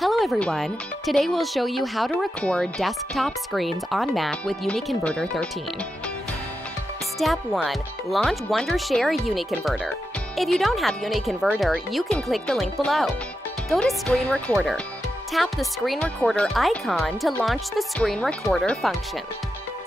Hello everyone! Today we'll show you how to record desktop screens on Mac with UniConverter 13. Step 1. Launch Wondershare UniConverter. If you don't have UniConverter, you can click the link below. Go to Screen Recorder. Tap the Screen Recorder icon to launch the Screen Recorder function.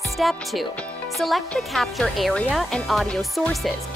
Step 2. Select the capture area and audio sources.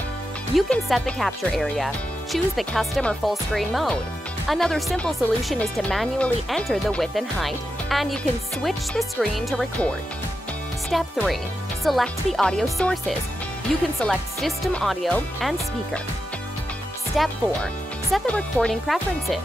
You can set the capture area, choose the custom or full screen mode, Another simple solution is to manually enter the width and height, and you can switch the screen to record. Step 3. Select the audio sources. You can select system audio and speaker. Step 4. Set the recording preferences.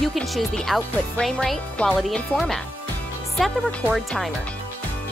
You can choose the output frame rate, quality, and format. Set the record timer.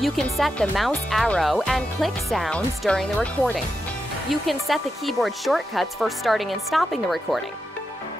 You can set the mouse arrow and click sounds during the recording. You can set the keyboard shortcuts for starting and stopping the recording.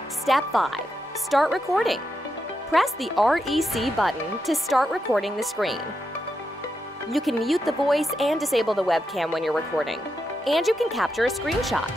Step 5. Start recording. Press the REC button to start recording the screen. You can mute the voice and disable the webcam when you're recording. And you can capture a screenshot.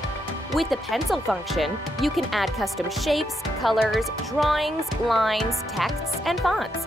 With the pencil function, you can add custom shapes, colors, drawings, lines, texts, and fonts.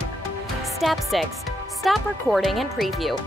Step 6. Stop recording and preview.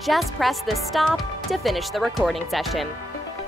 Just press the stop to finish the recording session.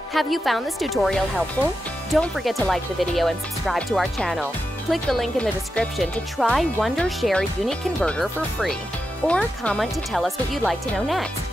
Have you found this tutorial helpful? Don't forget to like the video and subscribe to our channel. Click the link in the description to try Wondershare UniConverter for free, or comment to tell us what you'd like to know next.